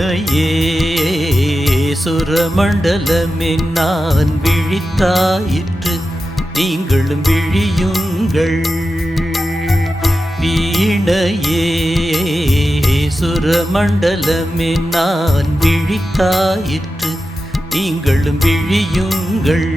வீணையே சுரமண்டலமின் நான் விழித்தாயிற்று நீங்களும் விழியுங்கள். வீணையே சுரமண்டலமே நான் விழித்தாயிற்று நீங்களும் விழியுங்கள்.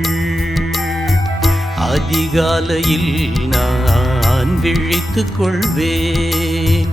அதிகாலையில் நான் விழித்துக் கொள்வேன்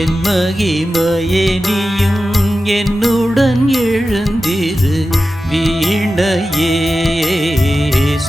என் மகிமையே நீயும் என்னுடன் எழுந்திரு. வீணையே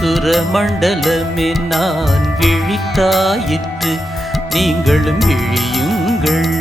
சுரமண்டலமே நான் விழித்தாயிற்று. நீங்களும் விழியுங்கள்.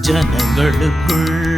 ஜனங்களுக்குள்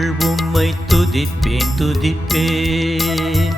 துதிப்பேன் துதிப்பேன்.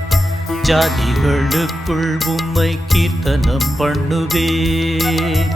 ஜாதிகளுக்குள் உம்மை கீர்த்தனம் பண்ணுவேன்.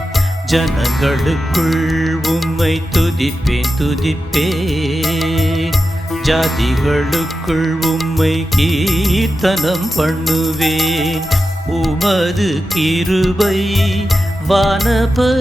ஜனங்களுக்குள் உம்மை துதிப்பேன் துதிப்பேன். ஜாதிகளுக்குள் உம்மை கீர்த்தனம் பண்ணுவேன். உமது கிருபை வானபரியந்தமும்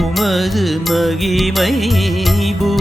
உமது மகிமை பூ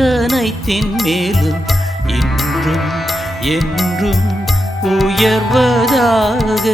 அனைத்தின் மேலும் இன்றும் என்றும் உயர்வதாக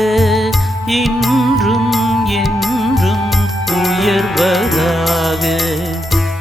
இன்றும் என்றும் உயர்வதாக.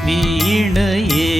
வீணையே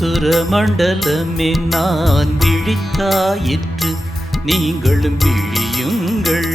சுரமண்டலமே நான் விழித்தாயிற்று. நீங்களும் விழியுங்கள்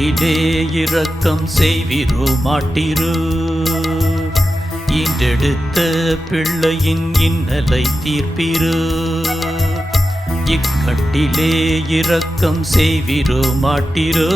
நாட்டிலே இரக்கம் செய்விரோ மாட்டிரு. இன்றெடுத்த பிள்ளையின் இன்னலை தீர்ப்பிரு. இக்கட்டிலே இரக்கம் செய்விரோ மாட்டிரோ.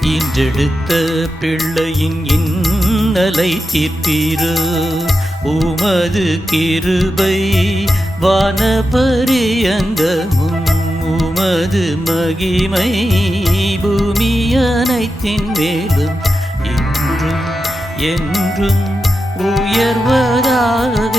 இன்றெடுத்த பிள்ளையின் இன்னலை தீர்ப்பீரோ. உமது கிருபை வானபரியந்தமும் உமது மகிமை பூமி அனைத்தின் மேலும் இன்றும் என்றும் உயர்வதாக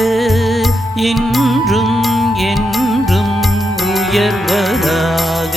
இன்றும் என்றும் உயர்வதாக.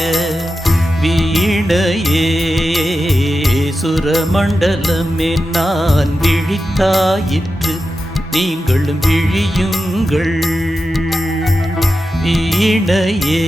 வீணையே சுரமண்டலம் நான் விழித்தாயிற்று நீங்களும் விழியுங்கள். வீணையே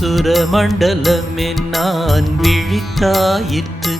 சுரமண்டலமே நான் விழித்தாயிற்று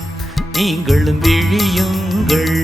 நீங்களும் விழியுங்கள்.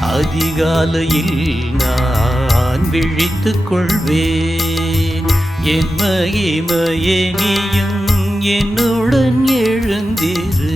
அதிகாலையில் நான் விழித்துக் கொள்வேன். என் மகிமையே நீயும் என்னுடன் எழுந்திரு.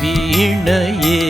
வீணையே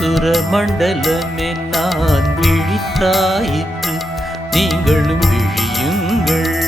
சுரமண்டலமே நான் விழித்தாயிற்று நீங்களும் விழியுங்கள்.